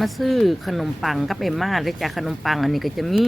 มาซื้อขนมปังกับเอมมาเลยจ้ะขนมปังอันนี้ก็จะมี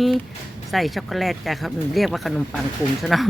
ใส่ช็อกโกแลตจ้ะครับเรียกว่าขนมปังกลุ่มซะเนาะ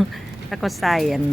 แล้วก็ใส่อัน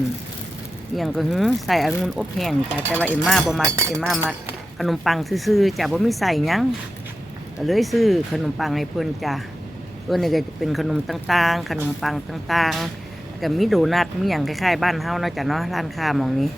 อย่างก็หือใส่องุ่นอบแห้งจ้ะแต่ว่าเอมมาบ่มักเอมมามักขนมปังซื่อๆจ้ะบ่มีใส่ยังก็เลยซื้อขนมปังให้เพิ่อนจ้ะเออนี่ก็จะเป็นขนมต่างๆ ขนมปังต่างๆแล้วก็มีโดนัทมีหยังคล้ายๆ บ้านเฮาเนาะจ้ะเนาะร้านค้ามองนี้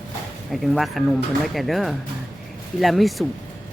หมายถึงว่าขนมเพิ่นเนาะจ้ะเด้อทีรามิสุ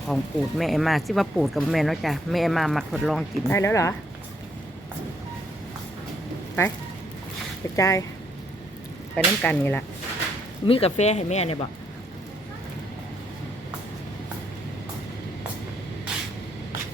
ของปูดแม่เอมมาที่ว่าปูดกับแม่เนาะจ้ะแม่เอมมามักทดลองกินได้แล้วเหรอ ไปกระจายไปน้ำกันนี่แหละมีกาแฟให้แม่เนี่ยบอก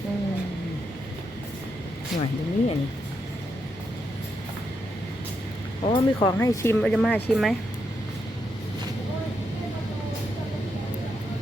อืมหน่อยเดี๋ยวนี้อันนี้โอ้มีของให้ชิมเอาจะมาชิมไหม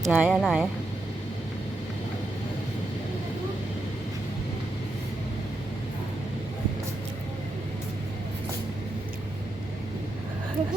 ไหนอันไหน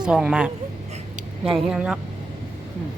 ซองมาก ใหญ่เงี้ยเนาะอืม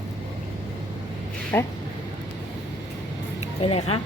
เป็นไรคะ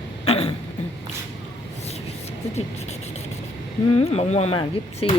อืมมะม่วงมากยี่สิบสี่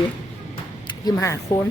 ยี่สิบห้าคน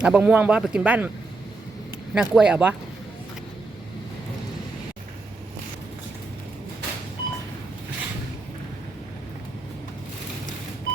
เอาบะม่วงบ่ไปกินบ้านนากล้วยเอาบ่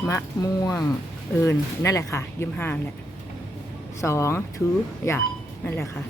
มะม่วง เอินนั่นแหละค่ะยี่ห้าแหละสองถืออย่านั่นแหละค่ะ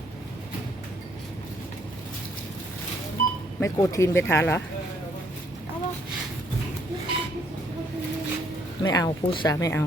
ไม่โกทีนไปทานเหรอ ไม่เอาพูดซะไม่เอา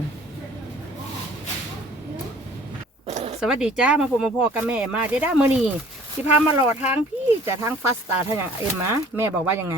สวัสดีจ้ามาพบมาพ่อกับแม่มาเจด้ามือนีที่พามาหลอทางพี่จะทางฟัสตาทางอย่างเอ็มมะแม่บอกว่ายังไง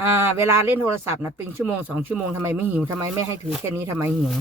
อ่าเวลาเล่นโทรศัพท์นะเป็นชั่วโมงสองชั่วโมงทำไมไม่หิวทำไมไม่ให้ถือแค่นี้ทำไมหิว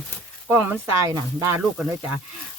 กล้องมันทรายน่ะด่าลูกกันด้วยจ้ะ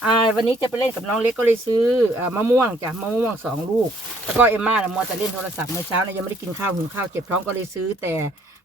อ่าวันนี้จะไปเล่นกับน้องเล็กก็เลยซื้ออมะม่วงจ้ะมะม่วงสองลูก แล้วก็เอ็มม่าน่ะมัวแต่เล่นโทรศัพท์เมื่อเช้านะยังไม่ได้กินข้าวหุงข้าวเจ็บท้องก็เลยซื้อ แต่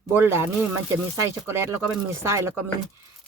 บนหลานนี่มันจะมีไส้ช็อกโกแลตแล้วก็ไม่มีไส้แล้วก็มี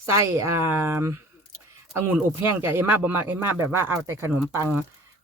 ไส้อ่าองุ่นอบแห้งจ้ะเอ็มม่าบอมักเอ็มม่าแบบว่าเอาแต่ขนมปัง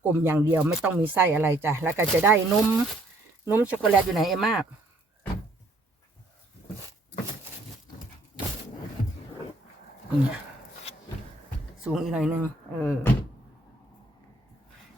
กลมอย่างเดียวไม่ต้องมีไส้อะไรจ้ะแล้วก็จะได้นมนมช็อกโกแลตอยู่ไหนเอ็มม่าเนี่ย สูงอีกหน่อยหนึงเออ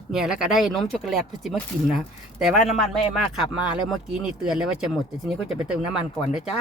เนี่ยแล้วก็ได้นมช็อกโกแลตพอจะมากินนะแต่ว่าน้ำมันไม่มากขับมาแล้วเมื่อกี้นี่เตือนแล้วว่าจะหมดแต่ทีนี้ก็จะไปเติมน้ำมันก่อนนะจ้า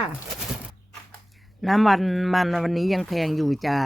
น้ำมันมันวันนี้ยังแพงอยู่จะ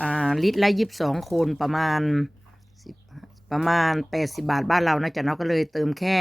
อ่าลิตรละยีิบสองคนประมาณสิบประมาณแปดสิบาทบ้านเรานะจ๊ะเนาะก็เลยเติมแค่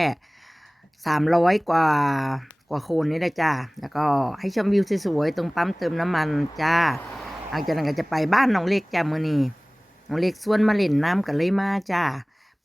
สามร้อยกว่ากว่าคนนี่แหละจ้าแล้วก็ให้ชมวิวสวยๆตรงปั๊มเติมน้ำมันจ้าหลังจากนั้นก็จะไปบ้านน้องเล็กจ้ามือนี้ น้องเล็กส่วนมาเล่นน้ำกันเลยมาจ้า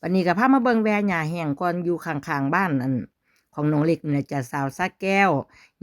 วันนี้กับพามาเบิงแวหญ้าแห้งก่อนอยู่ข้างๆบ้านอันของน้องเล็กเนี่ยจะสาวซักแก้ว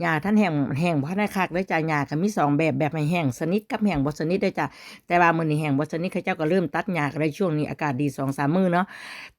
หญ้าท่านแห้งแห้งบ่ทันได้คักเลยจ้าหญ้าก็มีสองแบบแบบให้แห้งสนิทกับแห้งบ่สนิทได้จ้าแต่ว่ามื้อนี้แห้งบ่สนิทเขาเจ้าก็เริ่มตัดหญ้ากันได้ช่วงนี้อากาศดีสองสามมื้อเนาะ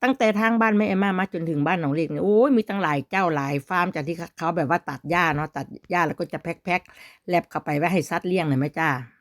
ตั้งแต่ทางบ้านแม่เอมมามาจนถึงบ้านน้องเล็กเนี่ยโอ้ยมีตั้งหลายเจ้าหลายฟาร์มจากที่เขาแบบว่าตัดหญ้าเนาะตัดหญ้าแล้วก็จะแพ็คๆแลบเข้าไปไว้ให้สัตว์เลี้ยงหน่อยไหมจ้า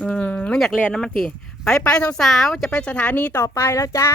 อืมไม่อยากเรียนนะมันทีไปไปสาวๆจะไปสถานีต่อไปแล้วจ้า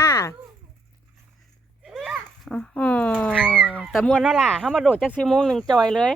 อ๋อแต่มวนเนาะล่ะเขามาโดดจากสิโมงหนึ่งจอยเลย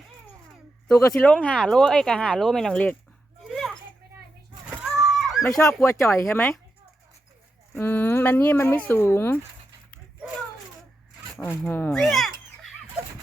ตูกระสิลงหาโลเอ้กะหาโลไม่หนังเล็กไม่ชอบกลัวจ่อยใช่ไหมอืมมันนี่มันไม่สูงโอ้โห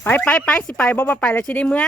ไปไปไปสิไปบ่บ่ไปแล้วชิได้เมื่อ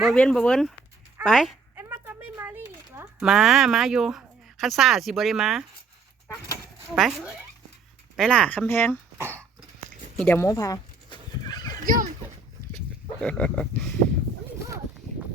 บ่เวียนบ่เวินไป มามาอยู่คันซ่าสิบริมา ไป ไปล่ะคำแพง นี่เดี๋ยวโมพายุ่ม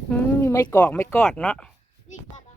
อืมไม่กอกไม่กอดเนาะนี่กัดอะ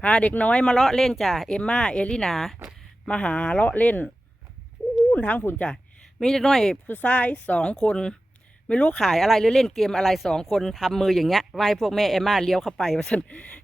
พาเด็กน้อยมาเลาะเล่นจ้ะเอมมาเอลินา มาหาเลาะเล่นอู้ทางผุนจ้ะมีเด็กน้อยผู้ชายสองคน ไม่รู้ขายอะไรหรือเล่นเกมอะไรสองคนทำมืออย่างเงี้ยไหว้พวกแม่เอมมาเลี้ยวเข้าไปว่าฉัน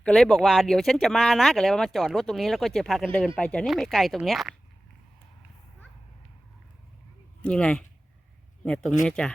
ก็เลยบอกว่าเดี๋ยวฉันจะมานะก็เลยมาจอดรถตรงนี้แล้วก็จะพากันเดินไปจ้ะนี่ไม่ไกลตรงเนี้ยยังไง เนี่ยตรงเนี้ยจ้ะ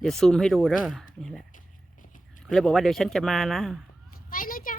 เดี๋ยวซูมให้ดูเด้อนี่แหละก็เลยบอกว่าเดี๋ยวฉันจะมานะไปเลยเจ้า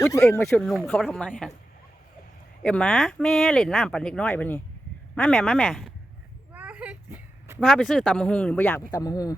อุ้ยตัวเองมาชนหนุ่มเขาทำไมฮะเอ็มมาแม่เล่นน้ำปั่นเด็กน้อยปะนี่ มาแม่มาแม่พาไปซื้อตำมะฮุงหรือไม่อยากไปตำมะฮุง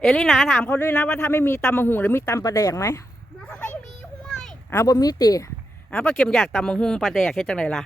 เอลินาถามเขาด้วยนะว่าถ้าไม่มีตำมะฮุงหรือมีตำปลาแดกไหมไม่มีห้วยอ้าวบ่มีติอ้าวป้าเข็มอยากตำมะฮุงปลาแดกเฮ็ดจังไดล่ะ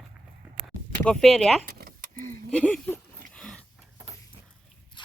กาแฟเดี๋ยว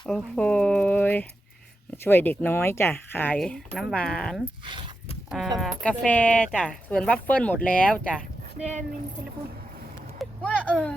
โอ้โหยช่วยเด็กน้อยจ้ะขายน้ำหวานอ่ากาแฟจ้ะส่วนวัฟเฟิลหมดแล้วจ้ะเดมินเทเลโฟนว่าเออ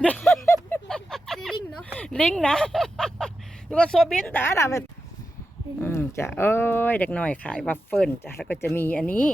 เดลิงเนาะลิงก์นะดูว่าโซบินตาดาแบบอืมจ้ะโอ้ยเด็กน้อยขายวัฟเฟิลจ้ะแล้วก็จะมีอันนี้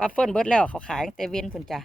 วัฟเฟิลเบิดแล้วเขาขายตั้งแต่เว้นพุ่นจ้ะ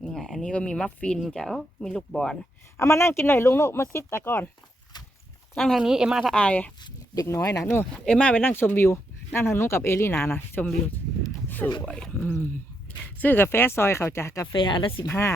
นี่ไงอันนี้ก็มีมัฟฟินจ้ะโอ้มีลูกบอลเอามานั่งกินหน่อยลุงนกมาซิดตะก่อน นั่งทางนี้เอมมาถ้าอายเด็กน้อยนะนู่นเอมมาไปนั่งชมวิว นั่งทางนู้นกับเอลี่นานะชมวิว สวยอืมซื้อกาแฟซอยเขาจ้ะกาแฟอันละสิบห้า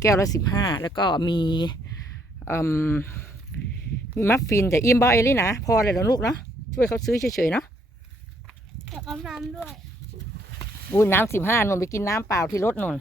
แก้วละสิบห้าแล้วก็มีอื มมีมัฟฟินแต่อิ่มบอเอลี่นะพอเลยเหรอลูกเนาะช่วยเขาซื้อเฉยๆเนาะแต่เอาน้ำด้วยบูน้ำสิบห้านนไปกินน้ำเปล่าที่รถนน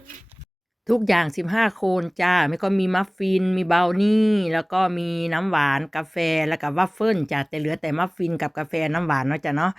ทุกอย่างสิบห้าโคนจ้าไม่ก็มีมัฟฟิน มีเบลนี่ แล้วก็มีน้ำหวานกาแฟแล้วก็วัฟเฟิลจ้าแต่เหลือแต่มัฟฟินกับกาแฟน้ำหวานเนาะจ้ะเนาะ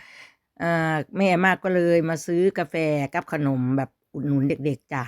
เอ่อแม่มากก็เลยมาซื้อกาแฟกับขนมแบบอุดหนุนเด็กๆจ้ะ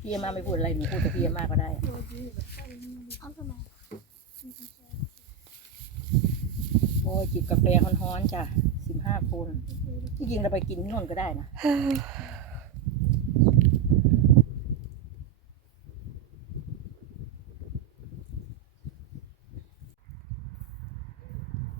พี่มาไม่พูดอะไรหนูพูดกับพี่มากก็ได้ เอาทำไมโอ้ยจิบกาแฟฮ้อนๆจ้ะสิบห้าคนที่จริงเราไปกินที่นนก็ได้นะ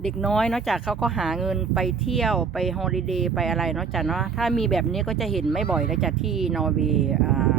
เด็กน้อยเนาะจากเขาก็หาเงินไปเที่ยวไปฮอลิเดย์ไปอะไรเนาะจ้ะเนาะถ้ามีแบบนี้ก็จะเห็นไม่บ่อยแล้วจ้ะที่นอร์เวย์อ่า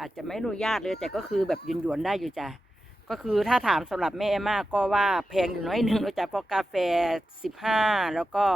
อาจจะไม่อนุญาตเลยแต่ก็คือแบบหยวนๆได้อยู่จ้ะก็คือถ้าถามสำหรับแม่มากก็ว่าแพงอยู่น้อยหนึ่งเนาะจ้ะเพราะกาแฟสิบห้าแล้วก็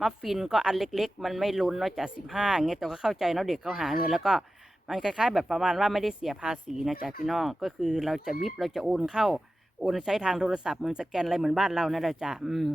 มัฟฟินก็อันเล็ก ๆ มันไม่ล้นเนาะจ้ะสิบห้าเงี้ยแต่ก็เข้าใจเนาะเด็กเขาหาเงินแล้วก็มันคล้าย ๆ แบบประมาณว่าไม่ได้เสียภาษีนะจ๊ะพี่น้องก็คือเราจะวิบเราจะโอนเข้าโอนใช้ทางโทรศัพท์เหมือนสแกนอะไรเหมือนบ้านเรานั่นแหละจ้ะอืม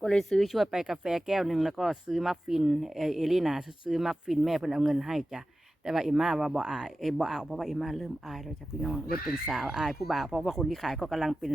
ก็เลยซื้อช่วยไปกาแฟแก้วหนึ่งแล้วก็ซื้อมัฟฟินเอลีนาซื้อมัฟฟินแม่เพิ่นเอาเงินให้จ้ะ แต่ว่าเอ็มมาว่าบ่อายเอยบ่เอาเพราะว่าเอ็มมาเริ่มอายแล้วจ้ะพี่น้องเริ่มเป็นสาวอายผู้บ่าวเพราะว่าคนที่ขายก็กำลังเป็น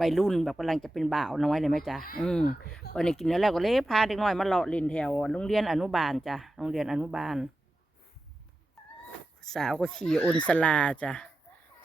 วัยรุ่นแบบกำลังจะเป็นบ่าวน้อยเลยไหมจ๊ะอืมวันนี้กินแล้วแล้วก็เลยพาเด็กน้อยมาเลาะเล่นแถวโรงเรียนอนุบาลจ้ะโรงเรียนอนุบาล สาวก็ขี่อนสลาจ้ะ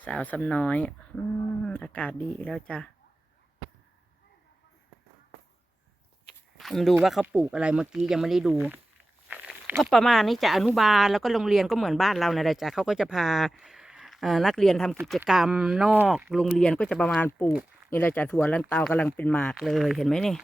สาวสำน้อยอืมอากาศดีแล้วจ้ะมาดูว่าเขาปลูกอะไรเมื่อกี้ยังไม่ได้ดู ก็ประมาณนี้จะอนุบาลแล้วก็โรงเรียนก็เหมือนบ้านเราเนี่ยแหละจ้ะเขาก็จะพานักเรียนทำกิจกรรมนอกโรงเรียนก็จะประมาณปลูกนี่แหละจ้ะถั่วลันเตากำลังเป็นหมากเลยเห็นไหมนี่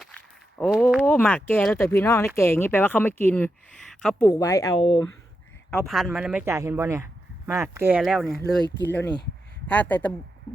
โอ้หมากแก่แล้วแต่พี่น้องนี่แก่อย่างนี้แปลว่าเขาไม่กินเขาปลูกไว้เอาเอาพันธุ์มันไม่จ่าเห็นบ่เนี่ยหมากแก่แล้วเนี่ย เลยกินแล้วนี่ ถ้าแต่ต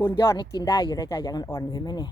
บนยอดนี่กินได้อยู่แล้วจ้ะอย่างอ่อนๆอยู่เห็นไหมนี่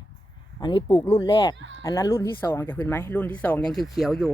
อันนี้ปลูกรุ่นแรก อันนั้นรุ่นที่สองจะเห็นไหมรุ่นที่สองยังเขียวๆอยู่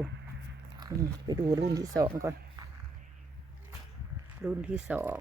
ไปดูรุ่นที่สองก่อน รุ่นที่สอง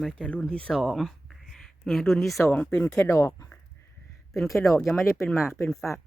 มาจะรุ่นที่สองเนี่ยรุ่นที่สองเป็นแค่ดอก เป็นแค่ดอกยังไม่ได้เป็นหมากเป็นฝัก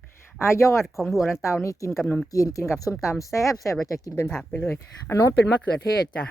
อายอดของถั่วลันเตานี่กินกับขนมจีนกินกับส้มตำแซ่บแซ่บเราจะกินเป็นผักไปเลยอันโน้นเป็นมะเขือเทศจ้ะ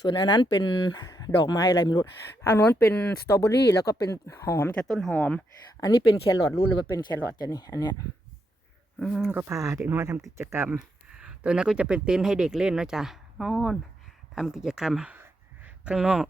ส่วนอันนั้นเป็นดอกไม้อะไรไม่รู้ทางโน้นเป็นสตรอเบอรี่แล้วก็เป็นหอมจากต้นหอม อันนี้เป็นแครอทรู้เลยว่าเป็นแครอทจ้ะนี่อันเนี้ย อืมก็พาเด็กน้อยทำกิจกรรม ตัวนั้นก็จะเป็นเต็นท์ให้เด็กเล่นนะจ้ะนอนทำกิจกรรม ข้างนอก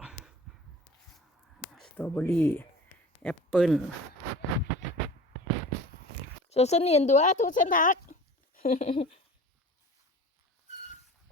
สตรอเบอรี่แอปเปิ้ลสวนสนินตัวทุกเส้นทัก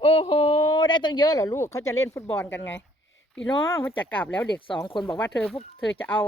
โอ้โห ได้ตั้งเยอะเหรอลูกเขาจะเล่นฟุตบอลกันไง พี่น้องมันจะกลับแล้วเด็กสองคนบอกว่าเธอพวกเธอจะเอา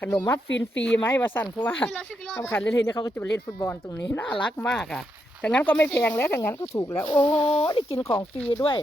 ขนมมัฟฟินฟรีไหมวะสั้นเพราะว่ากิโลชิกิโลเขาขันเล่นๆนี่เขาก็จะไปเล่นฟุตบอลตรงนี้น่ารักมากอะถ้างั้นก็ไม่แพงแล้วถ้างั้นก็ถูกแล้ว โอ้โหได้กินของฟรีด้วย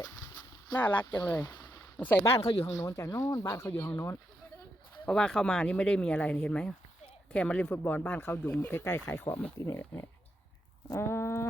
น่ารักจังเลยใส่บ้านเขาอยู่ทางโน้นจ้ะโน้นบ้านเขาอยู่ทางโน้น เพราะว่าเข้ามานี่ไม่ได้มีอะไรเห็นไหมแค่มาเล่นฟุตบอลบ้านเขาอยู่ใกล้ๆขายของเมื่อกี้นี่แหละเนี่ยอ๋อ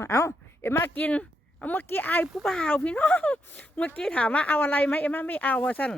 เอาเอ็มมากินเอาเมื่อกี้อายผู้บ่าวพี่น้องเมื่อกี้ถามว่าเอาอะไรไหมเอ็มมาไม่เอาว่าสั้น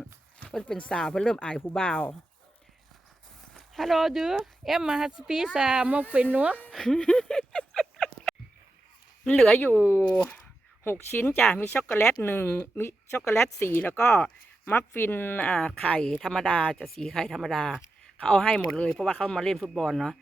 เพิ่นเป็นสาวเพิ่นเริ่มอายผู้บ่าว ฮัลโหลดูเอ็มมาฮัสปีซามกเป็นนัวมันเหลืออยู่หกชิ้นจ้ะ มีช็อกโกแลตหนึ่งมีช็อกโกแลตสีแล้วก็มัฟฟินอ่าไข่ธรรมดาจะสีไข่ธรรมดา เขาเอาให้หมดเลย เพราะว่าเขามาเล่นฟุตบอลเนาะ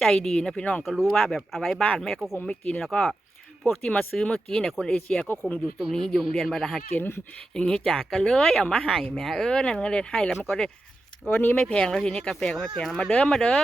ใจดีนะพี่น้องก็รู้ว่าแบบเอาไว้บ้านแม่ก็คงไม่กิน แล้วก็พวกที่มาซื้อเมื่อกี้เนี่ยคนเอเชียก็คงอยู่ตรงนี้อยู่โรงเรียนบาราฮาเกนอย่างนี้จ้ะก็เลยเอามาให้แหมเออนั่นก็เลยให้แล้วมันก็ได้ วันนี้ไม่แพงแล้วทีนี้กาแฟก็ไม่แพงแล้วมาเด้อมาเด้อ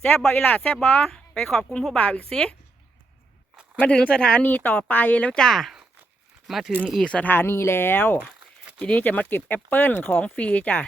แซบบออีหล่ะแซบบอไปขอบคุณผู้บ่าวอีกสิมาถึงสถานีต่อไปแล้วจ้ามาถึงอีกสถานีแล้ว ทีนี้จะมาเก็บแอปเปิลของฟรีจ้ะ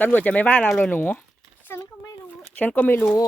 ตำรวจจะไม่ว่าเราเลยหนู ฉันก็ไม่รู้ฉันก็ไม่รู้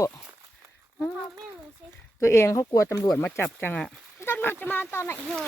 เขาไม่รู้สิตัวเองเขากลัวตำรวจมาจับจังอะตำรวจจะมาตอนไหนเหรอ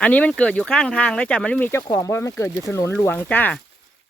อันนี้มันเกิดอยู่ข้างทางแล้วจ้ะมันไม่มีเจ้าของเพราะว่ามันเกิดอยู่ถนนหลวงจ้า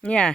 เนี่ย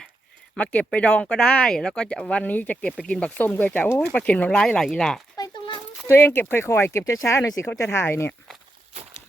มาเก็บไปดองก็ได้ แล้วก็จะวันนี้จะเก็บไปกินบักส้มด้วยจ้ะโอ้ยปลาเข็มน้ำลายไหลอีหล่ะ ไปตรงนั้นตัวเองเก็บค่อยๆเก็บช้าๆหน่อยสิเขาจะถ่ายเนี่ย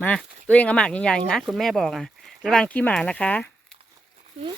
มาตัวเองเอาหมากใหญ่ๆนะคุณแม่บอกอะ ระวังขี้หมานะคะหืม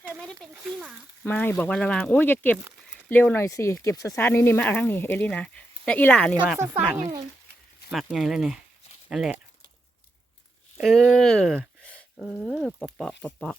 เธอไม่ได้เป็นขี้หมา ไม่บอกว่าระวังโอ้ยอย่าเก็บเร็วหน่อยสิเก็บซาๆนี่นี่มาเอาทั้งนี้เอลี่นะแต่อีหลานี่กับมากซาหซามากยังไงหมักใหญ่แล้วเนี่ยนั่นแหละ เออ เออปะเปาะปะเปาะ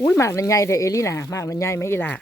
อุ้ยหมากมันใหญ่แต่เอลี่นะหมากมันใหญ่ไหมอีหลา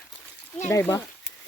ได้ปะ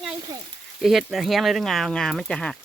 ไงเถอะจะเฮ็ดแห้งเลยงางามันจะหัก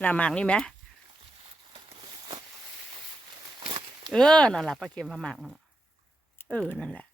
หน้าหมากนี่ไหมเออนั่นแหละป้าเค็มมาหมากนั่นล่ะเออนั่นแหละ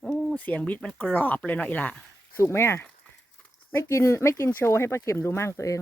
โอ้เสียงบิดมันกรอบเลยเนาะอีหล่ะสุกไหมอะไม่กินไม่กินโชว์ให้ป้าเข็มดูมั่งตัวเอง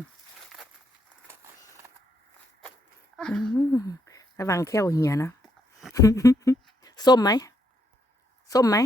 อืมระวังแค่วเหียนะ ส้มไหม ส้มไหม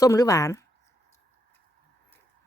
ส้มหรือหวาน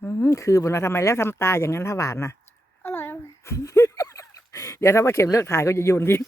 อืมคือบนมาทำไมแล้วทำตาอย่างนั้นถ้าหวานนะอร่อยอร่อยเดี๋ยวถ้าว่าเข็มเลิกถ่ายก็จะโยนทิ้ง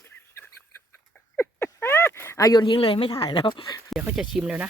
เอาโยนทิ้งเลยไม่ถ่ายแล้ว เดี๋ยวเขาจะชิมแล้วนะ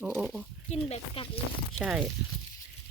โอ้โอ้โอ้กินแบบกัดเลยใช่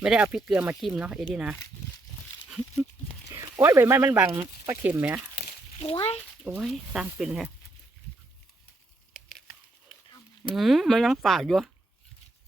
ไม่ได้เอาพริกเกลือมาจิ้มเนาะเอ็ดดี้นะ โอ้ยใบไม้มันบังปลาเข็มไหมโอ้ยโอ้ยสร้างเป็นแฮะ อืมมันยังฝาดอยู่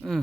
อืม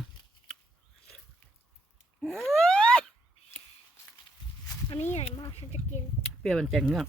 อันนี้ใหญ่มากฉันจะกิน เปรี้ยวมันจะเงือก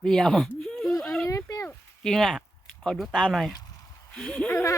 เปรี้ยว อืมอันนี้ไม่เปรี้ยว จริงอะ ขอดูตาหน่อยอะไร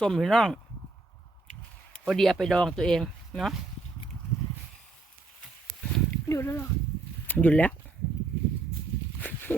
ส้มพี่น้องพอดีเอาไปดองตัวเองเนาะ อยู่แล้วเหรอ หยุดแล้ว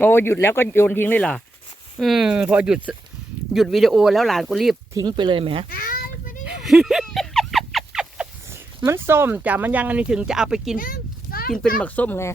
โอ้หยุดแล้วก็โยนทิ้งเลยเหรอ อืม พอหยุด หยุดวิดีโอแล้วหลานก็รีบทิ้งไปเลยแหมมันส้มจ้ะมันยังอันนี้ถึงจะเอาไปกิน กินเป็นหมักส้มไง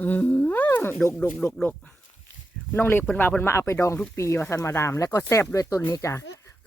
อืมดกดกดกดกน้องเล็กเพิ่นว่าเพิ่นมาเอาไปดองทุกปีว่าสันมาดาม แล้วก็แซ่บด้วยต้นนี้จ้ะ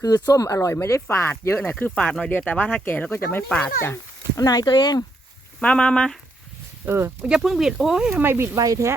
คือส้มอร่อยไม่ได้ฝาดเยอะนะคือฝาดหน่อยเดียวแต่ว่าถ้าแก่แล้วก็จะไม่ฝาดจ้ะเอาไหนตัวเอง มามามาเอออย่าเพิ่งบิด โอ้ยทำไมบิดไวแท้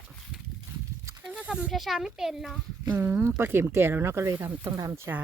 ฉันก็ทำช้าๆไม่เป็นเนาะอืมปลาเข็มแก่แล้วเนาะก็เลยทำต้องทำช้า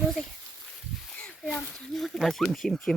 ดูสิลองชิมมาชิมชิมชิม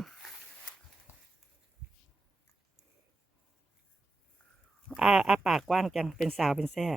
อาอาปากกว้างจังเป็นสาวเป็นแซ่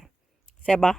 แซ่บปะ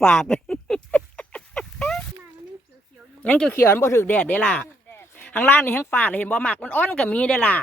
ฝาดยังเขียวๆมันบ่ถึกแดดได้ล่ะข้างล่างนี่ทั้งฝาดเลยเห็นบ่หมักมันอ้อนกับมีได้ล่ะ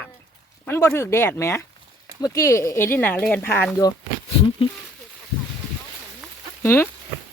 มันบ่ถึกแดดแหมเมื่อกี้เอดินาแลนผ่านอยู่หืม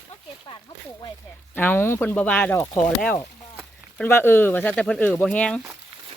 ก็เก็บฝานเขาปลูกไว้แท้เอาเพิ่นบ่ว่าดอกขอแล้วเพิ่นว่าเออว่าซะแต่เพิ่นเออบ่แห้ง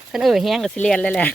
เพิ่นเออแห้งก็สิเรียนเลยแหละ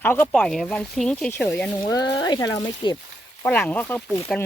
เขาก็ปล่อยให้มันทิ้งเฉยๆอะหนูเอ้ยถ้าเราไม่เก็บฝรั่งก็เขาปลูกกัน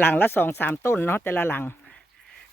หลังละสองสามต้นเนาะแต่ละหลัง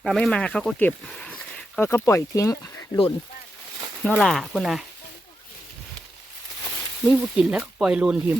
เราไม่มาเขาก็เก็บเขาก็ปล่อยทิ้งหล่นเนาะล่ะคุณนะ นี่ผู้กินแล้วก็ปล่อยหล่นทิม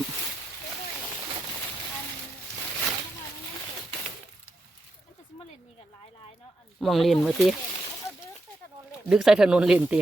มันจะซิมาเล่นนี่กันหลายๆเนาะอันมองเล่นมาสิเอาดื้อใส่ถนนเล่นดึกใส่ถนนเล่นตี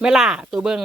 ไม่ล่ะตัวเบิง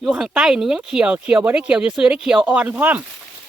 อยู่ข้างใต้นี่ยังเขียวเขียวบ่ได้เขียวซื้อๆได้เขียวอ่อนพร้อม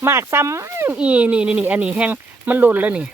หมากซ้ำอีนี่นี่นี่อันนี้แห้งมันหล่นแล้วนี่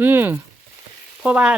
อืมเพราะว่า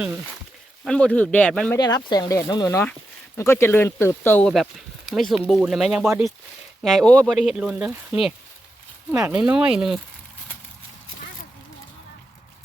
มันบ่ถือแดดมันไม่ได้รับแสงแดดน้องหนูเนาะมันก็เจริญเติบโตแบบไม่สมบูรณ์เลยไหมยังบอดี้ ไงโอ้บอดิเห็ดลุนเด้อนี่หมากน้อยๆหนึ่ง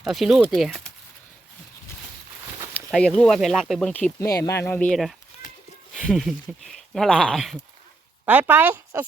เราสิรู้ติใครอยากรู้ว่าเพลักไปเบิ่งคลิปแม่มานอเวีเด้อนั่นล่ะไปไป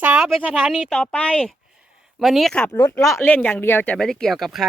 สาวๆไปสถานีต่อไป วันนี้ขับรถเลาะเล่นอย่างเดียวจะไม่ได้เกี่ยวกับใคร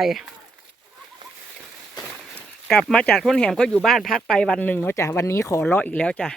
กลับมาจากทุ่นแหมก็อยู่บ้านพักไปวันหนึ่งเนาะจ้ะวันนี้ขอเลาะอีกแล้วจ้ะ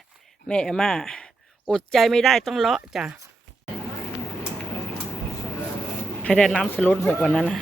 แม่เอมม่าอดใจไม่ได้ต้องเลาะจ้ะ ให้ได้น้ำสลดหกวันนั้นนะ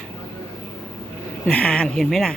นานเห็นไหมน่ะ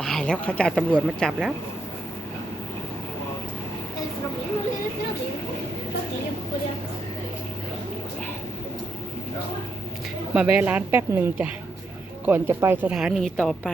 ตายแล้วเขาจะเอาตำรวจมาจับแล้วมาแวะร้านแป๊บหนึ่งจ้ะ ก่อนจะไปสถานีต่อไป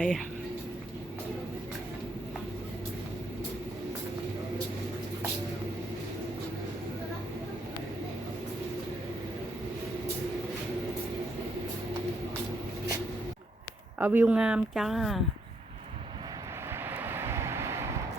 เอาวิวงามจ้า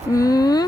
อืม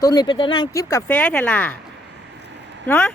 ตรงนี้เป็นตะนั่งกิฟกาแฟแทล่ะ เนาะ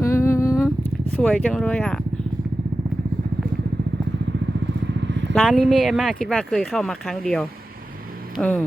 อืมสวยจังเลยอะ ร้านนี้ไม่เอมมาคิดว่าเคยเข้ามาครั้งเดียว เออ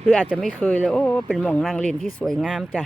หรืออาจจะไม่เคยเลย โอ้ เป็นหม่องนั่งเล่นที่สวยงามจ้ะ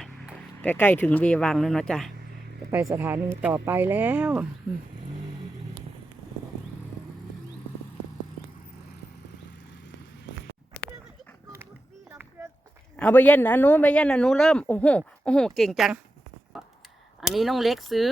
ใกล้ๆถึงเววังแล้วเนาะจ้ะ จะไปสถานีต่อไปแล้ว เอาไปเย็นนะหนูไปเย็นนะหนูเริ่ม โอ้โห โอ้โห เก่งจัง อันนี้น้องเล็กซื้อ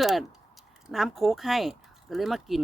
น้ำโค้กให้ ก็เลยมากิน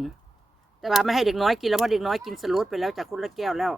แต่ว่าไม่ให้เด็กน้อยกินแล้วเพราะเด็กน้อยกินสลดไปแล้วจากคนละแก้วแล้ว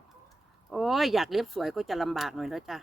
โอ้ยอยากเล็บสวยก็จะลำบากหน่อยแล้วจ้ะ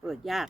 เปิดยาก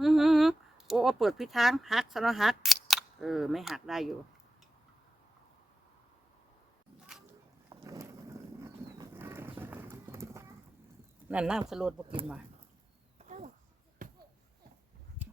อื้อหือโอ้โอเปิดพิทางหักซะนะหัก เออ ไม่หักได้อยู่ นั่นน้ำสลัดพอกินมา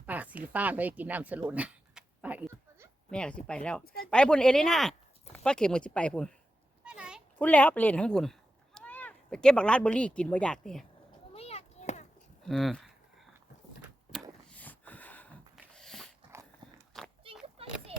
ปากสีฟ้าไปกินน้ำสลัดนะปากอีกแม่ก็สิไปแล้ว ไปพุ่นเอลิน่าพ่อเข็มก็สิไปพุ่นไปไหนพุ่นแล้วไปเล่นทั้งพุ่นไปเก็บบักลาดเบอร์รี่กินบ่อยากเตะผมไม่อยากกินอะอืมจริงก็ไปสิ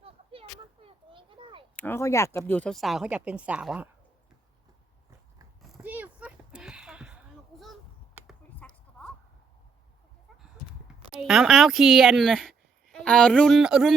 หนูกับพี่เอามาคุยอยู่ตรงนี้ก็ได้เอาเขาอยากกับอยู่สาวๆเขาอยากเป็นสาวอะ พี่ฟึ๊ดหนูก็ซุ่มฟึ๊ดซักกับอ๋อ เอาเอาเขียนเอารุนรุน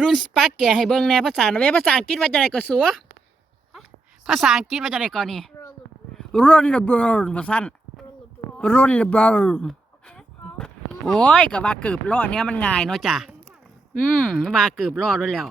รุนสปาแกให้เบิ่งแหน่ภาษาเวยภาษาอังกฤษว่าจะได้ก็สัวภาษาอังกฤษว่าจะได้ก่อนนี่โรลเลอร์บอลรุนระเบิร์นภาษาโรลเลอร์บอลรุนระเบิร์นโอ้ยก็ว่าเกือบรอดเนี้ยมันง่ายเนาะจ้ะอืมว่าเกือบรอดด้วยแล้ว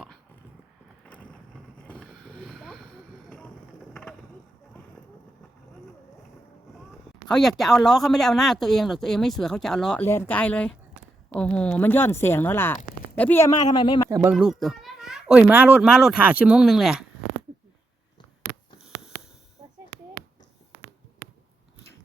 เขาอยากจะเอาล้อเขาไม่ได้เอาหน้าตัวเองหรอกตัวเองไม่สวยเขาจะเอาล้อแลนใกล้เลย โอ้โหมันย้อนเสียงเนาะล่ะแล้วพี่อามาทำไมไม่มาแต่เบิ่งลูกตัวโอ้ยมารถมารถถ่าชั่วโมงหนึงแหละ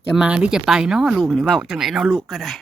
จะมาหรือจะไปเนาะลูกนี่เว่าจังไหนเนาะลูกก็ได้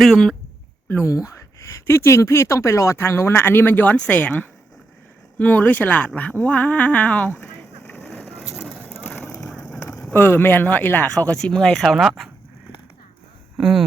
ลืมหนู ที่จริงพี่ต้องไปรอทางโน้นนะอันนี้มันย้อนแสงโงูหรือฉลาดวะว้าว เออแม่นเนาะอีหล่าเขาก็สิเมื่อยเขาเนาะอืม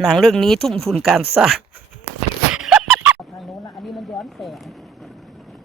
หนังเรื่องนี้ทุ่มทุนการสร้างทางโน้นนะอันนี้มันย้อนแสง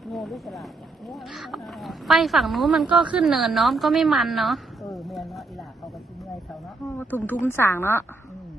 โงูหรือฉลาดวะว้าวไปฝั่งนู้นมันก็ขึ้นเนินเนาะมันก็ไม่มันเนาะเออแม่นเนาะอีหล่าเขาก็สิเมื่อยเขาเนาะโอ้ทุ่มทุ่มสางเนาะอืม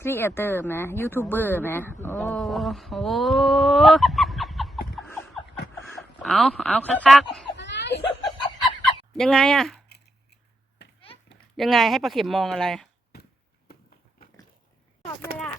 ครีเอเตอร์ไหมยูทูบเบอร์ไหมโอ้โหเอาเอาคัก ยังไงอะยังไงให้ป้าเข็มมองอะไร ชอบเลยล่ะ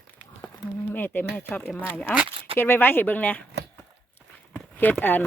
อืมแม่แต่แม่ชอบเอ็มมาอยู่เอ้าเฮ็ดไว้ไว้เห็ดเบิ่งแหน่เฮ็ดอัน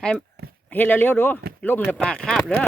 ให้เฮ็ดเร็วๆดูล่มในปากคาบเด้อ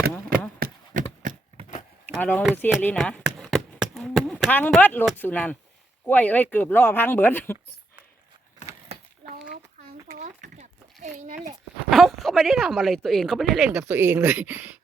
เอาเอาเอาลองดูซิอลีนะอืมพังเบิดรถสุนันกล้วยเอ้ยเกือบล่อพังเบิด เราพังเพราะว่ากับตัวเอง นั่นแหละ เอ้าเขาไม่ได้ทำอะไรตัวเองเขาไม่ได้เล่นกับตัวเองเลย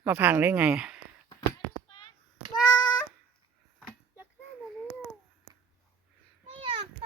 มาพังได้ไงอะมาจะขึ้นมาเรื่อยไม่อยากไป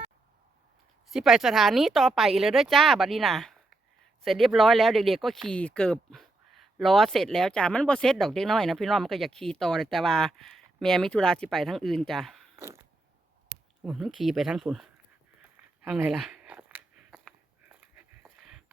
สิไปสถานีต่อไปอีกเลยเด้อจ้าบัดนี้นะเสร็จเรียบร้อยแล้วเด็กๆก็ขี่เกือบล้อเสร็จแล้วจ้ามันบ่เสร็จดอกเด็กน้อยนะพี่น้องมันก็อยากขี่ต่อเลยแต่ว่าแม่มิธุราสิไปทั้งอื่นจ้าโอ้ยมันขี่ไปทั้งพุ่นทางไหนล่ะ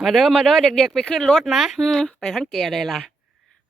มาเด้อมาเด้อเด็กๆไปขึ้นรถนะฮึไปทั้งแก่เลยล่ะ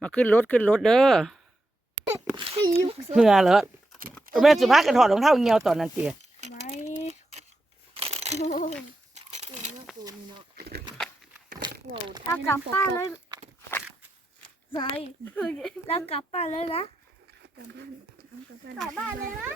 มาขึ้นรถขึ้นรถเด้อให้ยุกเหือเหรอตัวแม่สุภาพกันถอดรองเท้าเงียวตอนนั้นเตี๋ยไม่โอ้ยตัวนี้ตัวนี้เนาะเอากลับบ้านเลยใช่แล้วกลับบ้านเลยนะกลับบ้านเลยนะ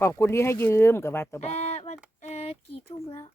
ขอบคุณที่ให้ยืมกับว่าตัวบเออกอวันเออกี่ทุ่มแล้ว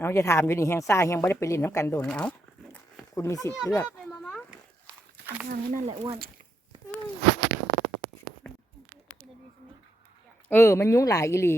เอาจะถามอยู่นี่แหงซ่าแหงไม่ได้ไปเล่นน้ำกันโดนเอาคุณมีสิทธิ์เลือกไปมาม่านั่นแหละอ้วนอืมเออ มันยุงหลายอีหลี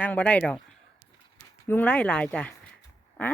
นั่งบ่ได้ดอก ยุงไล่หลายจ้ะอ้า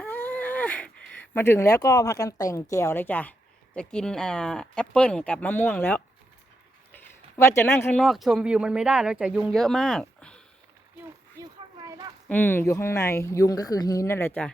มาถึงแล้วก็พากันแต่งแจวเลยจ้ะ จะกินอ่าแอปเปิลกับมะม่วงแล้ว ว่าจะนั่งข้างนอกชมวิวมันไม่ได้แล้วจะยุงเยอะมากอยู่ อืมอยู่ข้างในยุงก็คือฮีนนั่นแหละจ้ะ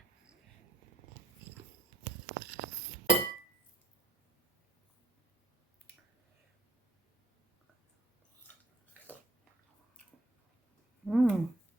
อืม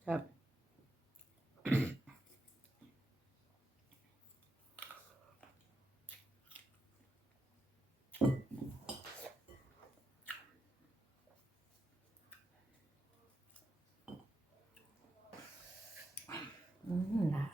ครับ อืม ล่ะ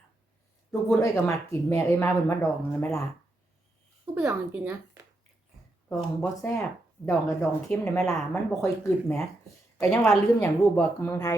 ลูกคุณเอ้ยก็มากินแม่เอ้ยมาเป็นมาดองเลยไหมล่ะกูไปลองกินนะดองบ่แซ่บดองกับดองเข้มเลยไหมล่ะมันบ่ค่อยกึดแหมก็ยังว่าลืมอย่างรูปบอกเมืองไทย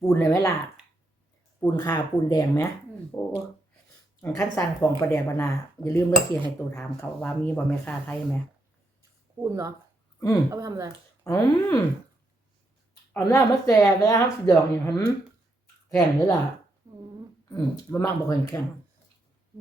ปูนเลยไหมล่ะปูนขาวปูนแดงไหมโอ้อันขั้นสั่งของประเดี๋ยวบานาอย่าลืมเลือกเสียให้ตัวถามเขาว่ามีบ่แม่ค้าไทยไหมคูณเหรออืมเอาไปทำอะไรอืมเอาหน้ามาแซ่แล้วครับสีดองอย่างผม แข็งเลยล่ะ อืมอืมบ่มากบ่ค่อยแข็ง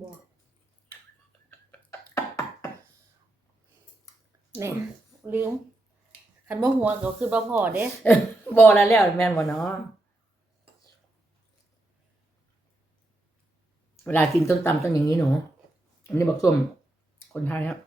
บอกเนี่ยลืมคันบ่หัวก็คือบ่พอเด้บอแล้วแล้วแม่นบ่เนาะเวลากินต้มตำต้องอย่างนี้หนูอันนี้บอกส้มคนไทยครับ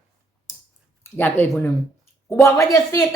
ญาติเอ่ยผู้หนึ่งกูบอกว่าอย่าสิทธิ์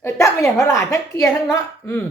เออตั้งมาอย่างละหลายทั้งเคลียร์ทั้งเนาะอืม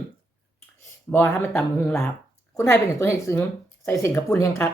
บอถ้ามันตำหงลาบคนไทยเป็นอย่างตัวให้ซึ้งใส่เส้นกับปุ้นแห้งคัด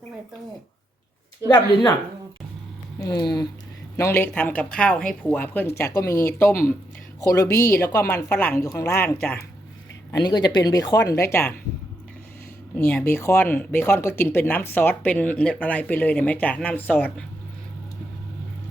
ทำไมต้องแบบลิ้นอะอืมน้องเล็กทำกับข้าวให้ผัวเพื่อนจ้ะก็มีต้มโคโลบี้แล้วก็มันฝรั่งอยู่ข้างล่างจ้ะอันนี้ก็จะเป็นเบคอนด้วยจ้ะเนี่ยเบคอนเบคอนก็กินเป็นน้ำซอสเป็นอะไรไปเลยเนี่ยไหมจ้ะน้ำซอส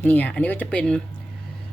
เนี่ย อันนี้ก็จะเป็น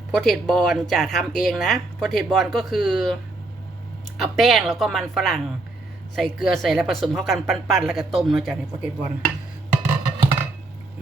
โพเทตบอลจ้ะทำเองนะโพเทตบอลก็คือ เอาแป้งแล้วก็มันฝรั่งใส่เกลือใส่แล้วผสมเข้ากันปั้นๆแล้วก็ต้มเนาะจ้ะในโพเทตบอล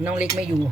น้องเล็กไม่อยู่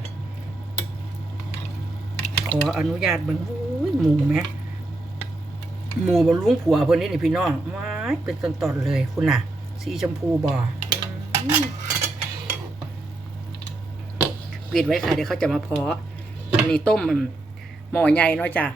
ขออนุญาตเบิ่งโอ้ยหมูไหมหมูบนลุงผัวเพิ่นนี่นี่พี่น้องว้ายเป็นตอนๆเลยคุณน่ะ สีชมพูบ่อปิดไว้ค่ะเดี๋ยวเขาจะมาเพาะอันนี้ต้มมันหม้อใหญ่เนาะจ้ะ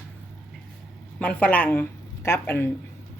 มันฝรั่งกับอัน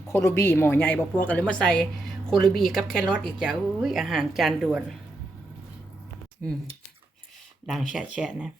โคโลบีหม้อใหญ่บอกพวกกันเลยมาใส่โคโลบีกับแครอทอีกจ้ะอุ้ยอาหารจานด่วน อืมดังแฉะแฉะๆนะ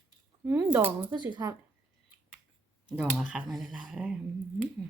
อืมดองมันคือสิครับ ดองอะค่ะมาละลายเลยอืม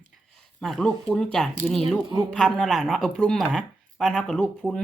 หมากลูกพุ้นจ้ะอยู่นี่ลูกลูกพัมนั่นแหละเนาะเออพรุ่มหมาบ้านเฮากับลูกพุ้น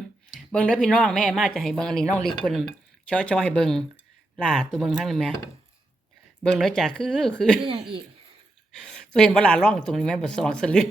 เบิ่งเด้อพี่น้องแม่มาจะให้เบิ่งอันนี้น้องเล็กเพิ่นช่อช่อให้เบิ่งล่าตัวเบิ่งข้างนี้แม่เบิ่งเด้อจ้ะคือคือนี่ยังอีกตัวเห็นบ่ล่ะร่องตรงนี้แม่บ่สองสลึง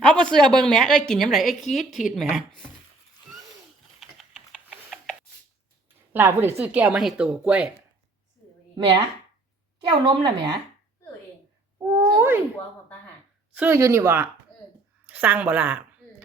เอาบ่เสือเบิ่งแม่เอ้ยกินยามใดเอ้ยคิดคิดแม่ล่าผู้ใดซื้อแก้วมาให้ตัวกล้วยแม่แก้วนมน่ะแม่ซื้อเองโอ้ซื้อยหัวของทหารซื้ออยู่นี่บ่เออสั่งบ่ล่ะเออ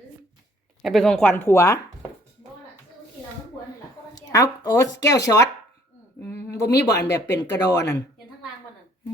ให้เป็นของขวัญผัวบ่ล่ะซื้อกินแล้วมันหัวนี่ล่ะคนละแก้วเอาโอ้แก้วช็อตอืมอืมบ่มีบ่อันแบบเป็นกระดอนั่นเห็นทั้งล่างบ่นั่นอื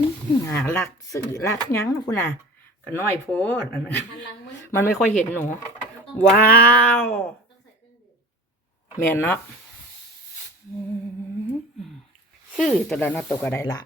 มอ่าลักสื่อลักหยังนะคุณน่ะก็ น้อยโพดอันนั้นหันหลังมึงมันไม่ค่อยเห็นหนูมันต้องว้าวต้องใส่เครื่องดื่มแม่นเนาะอืมซื้อตัวละเนาะตัวก็ได้ละ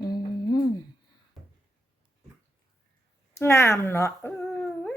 อืมงามเนาะเอ้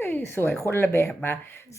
ยสวยคนละแบบมา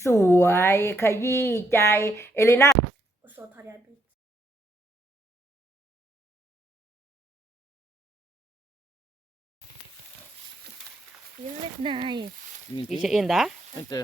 สวยขยี้ใจ เอลิน่าโซทาริอาบิ เยอะเล็กนาย Wie is je in daar? Inte.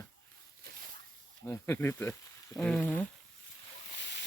Lite. อืม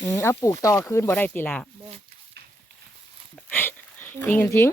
อืมเอาปลูกต่อคืนบ่ได้ติละบ่ทิ้งกันทิ้ง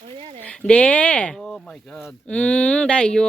โอ้ยเลยเด้ Oh my god. อืมได้อยู่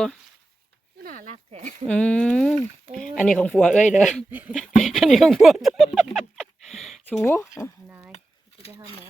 ก็น่ารักแท้อืมโอ้ยอันนี้ของผัวเอ้ยเด้อ อันนี้ของผัวถูนายจะได้ทำไหม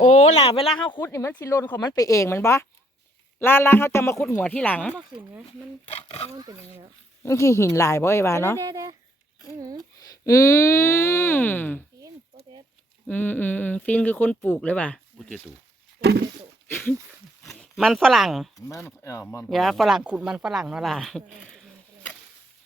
โอ้ล่ะเวลาเฮาคุดนี่มันสิหลนของมันไปเองแมันบ่ ลาลาเฮาจะมาคุดหัวที่หลัง มันบ่ขึ้นไงมันมันเป็นยังไงแล้วมันคือหินหลายบ่ไอ้บาเนาะเด้เด้อือหืออืมกินโปเตตอืมอืมอืมฟินคือคนปลูกเลยป่ะ Potato. โปเตโตมันฝรั่ง Men, ja, man. อย่าฝรั่งขุดมันฝรั่งเนาะล่ะ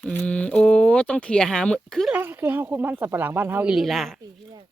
อืมโอ้ต้องเคลียร์หามือคือละคือเฮาขุดมันสับปะหลังบ้านเฮาอีหลีล่ะปีที่แรก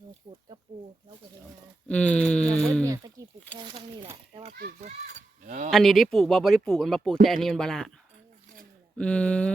หนูขุดกับปูแล้วก็เฮ็ดนาอืเนี่ยเบิดมเนี่ยตะกี้ปลูกแค่ฟังนี่แหละแต่ว่าปลูกบ่ Ja. อันนี้ได้ปลูกบ่บ่ได้ปลูกมันบ่ปลูกแต่อันนี้มันบ่ละเออแม่นี่แหละอื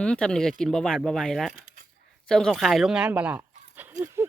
มทำนี่ก็กินบ่หวาดบ่ไหวละเสริมเขาขายโรงงานบ่ละ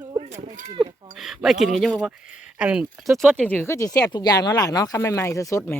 โอ้ยอยากไปกินกับฟองไม่กินกันยังบ่พออันสดๆจริงๆคือสิแซ่บทุกอย่างเนาะล่ะเนาะคันใหม่ๆสดๆแหม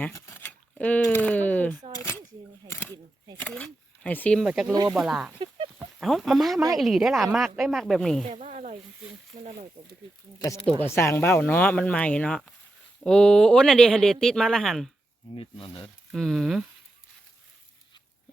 เออซอยที่สิให้กินให้ซิมให้ซิมบ่จักโลบ่ล่ะเอ้ามามามาอีหลีได้ล่ะมากได้มากแบบนี้แต่ว่าอร่อยจริงๆมันอร่อยกว่าบุตรีกินกระตุกกระสร้างเบ้าเนาะมันใหม่เนาะโอ้โอ้น่ะเดฮะเดติดมาละหัน Mitten där. อืม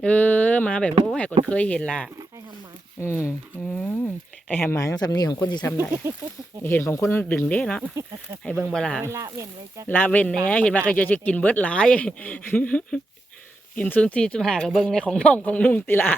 เออ มาแบบโอ้ยคนเคยเห็นละให้ทำมาอืมอืมไอแฮมหมายังสำนีของคนที่ทำไรเห็นของคนดึงเด้เนาะให้เบิ่งบลาเวลาเว้นไว้จักลาเว้นแหน่เห็นว่าก็จะจะกินเบิดหลาย กินซุนซีจุมหากับเบิ่งในของน้องของนุ่งติละ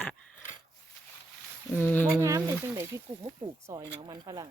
อืมโอ้งามเลยจังไดพี่กุ๊กมาปลูกซอยเนาะมันฝรั่ง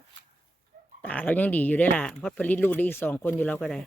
ตาเรายังดีอยู่ได้ล่ะเพราะผลิตลูกได้อีกสองคนอยู่แล้วก็ได้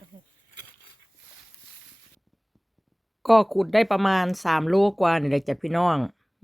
ก็ขุดได้ประมาณสามโลกว่านี่แหละจ้ะพี่น้อง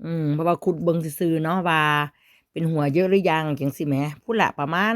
อืมเพราะว่าขุดเบิงซื่อๆเนาะว่า เป็นหัวเยอะหรือยังจังสิแหมพูดละประมาณ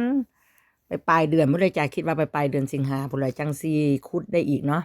ไปปลายเดือนพุ่นเลยจ้ะคิดว่าไปปลายเดือนสิงหาพุ่นเลยจังซีขุดได้อีกเนาะ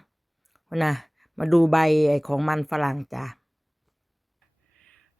นะมาดูใบไอ้ของมันฝรั่งจ้ะ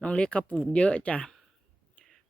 น้องเล็กเขาปลูกเยอะจ้ะ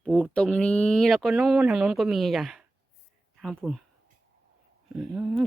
ปลูกตรงนี้แล้วก็โน่นทางโน้นก็มีจ้ะทางพุ่น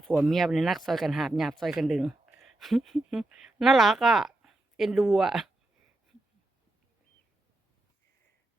ผัวเมียเป็นนักซอยกันหาบหยาบซอยกันดึง น่ารักอะ เอ็นดูอะ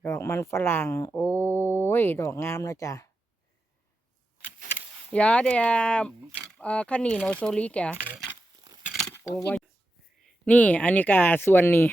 ดอกมันฝรั่ง โอ้ย ดอกงามแล้วจ้ะยาเดียเอ่อคานีโนโซลิแกโอ้ยนี่อันนี้ก็ส่วนนี้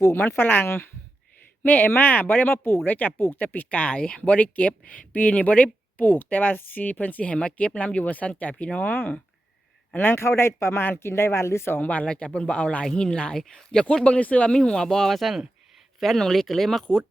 ปลูกมันฝรั่งแม่ไอ้มาบ่ได้มาปลูกแล้วจะปลูกแต่ปีกายบ่ได้เก็บ ปีนี้บ่ได้ปลูกแต่ว่าสีเพิ่นสิให้มาเก็บน้ำอยู่ว่าซั่นจ้ะพี่น้อง อันนั้นเข้าได้ประมาณกินได้วันหรือสองวันแล้วจ้ะเพิ่นบ่เอาหลายหินหลาย อย่าขุดเบิ่งซื่อว่ามีหัวบ่ว่าซั่นแฟนน้องเล็กก็เลยมาขุด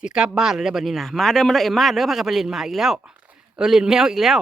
สิกลับบ้านแล้วได้บัดนี้นะมาเด้อมาเด้อเอ็มมาเด้อพากันไปเล่นหมาอีกแล้ว เออเล่นแมวอีกแล้ว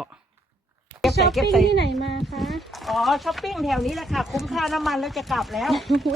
ช้อปปิ้งที่ไหนมาคะ อ๋อช้อปปิ้งแถวนี้แหละค่ะ คุ้มค่าน้ำมันแล้วจะกลับแล้ว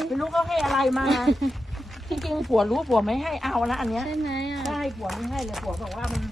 ไม่รู้เขาให้อะไรมาที่จริงผัวรู้ผัวไม่ให้เอานะอันเนี้ยใช่ไหมอะใช่ผัวไม่ให้เลยผัวบอกว่ามัน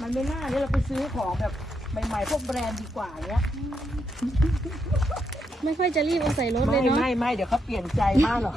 มันไม่น่าเนี่ยเราไปซื้อของแบบ ใหม่ๆพวกแบรนด์ดีกว่าเนี้ยไม่ค่อยจะรีบเอาใส่รถเลไม่ยเนาะไม่ไม่เดี๋ยวเขาเปลี่ยนใจมากหรอก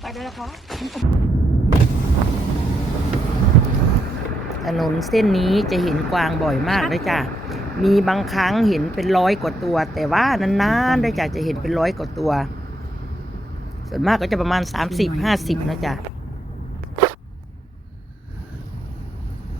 ไปได้แล้วคะถนนเส้นนี้จะเห็นกวางบ่อยมากเลยจ้ะ มีบางครั้งเห็นเป็นร้อยกว่าตัว แต่ว่านานๆได้จ้ะจะเห็นเป็นร้อยกว่าตัว ส่วนมากก็จะประมาณสามสิบห้าสิบนะจ๊ะ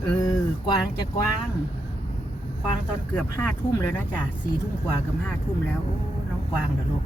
เออกวางจะกวาง กวางตอนเกือบห้าทุ่มแล้วนะจ๊ะสี่ทุ่มกว่ากือบห้าทุ่มแล้วโอ้น้องกวางเด้อลูก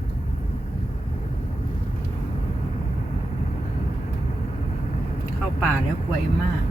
เข้าป่าแล้วกลัวเอ็มมาก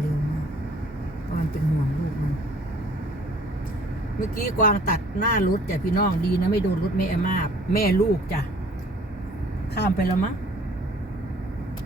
เร็วมากเพราะมันเป็นห่วงลูกมันเมื่อกี้กวางตัดหน้ารถจ้ะพี่น้องดีนะไม่โดนรถแม่เอ็มมาแม่ลูกจ้ะข้ามไปแล้วมั้ง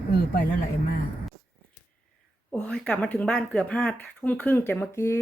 เออไปแล้วแหละเอ็มมา โอ้ยกลับมาถึงบ้านเกือบห้าทุ่มครึ่งจ้ะเมื่อกี้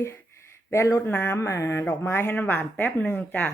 แวะรดน้ำอ่าดอกไม้ให้น้ำหวานแป๊บหนึ่งจ้ะ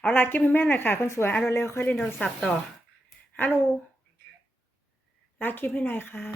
เอาลากิ๊บให้แม่หน่อยค่ะคนสวยเอาเร็วๆค่อยเล่นโทรศัพท์ต่อฮัลโหลลาคลิปให้หน่อยค่ะ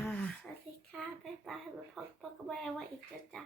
สวัสดีค่ะบ๊ายบายมาพบกับแม่ว่าอีกจะจ้ะ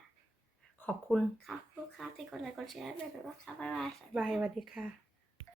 ขอบคุณขอบคุณค่ะที่กดไลค์กดแชร์ด้วยแบบว่าค่ะบ๊ายบายบายสวัสดีค่ะ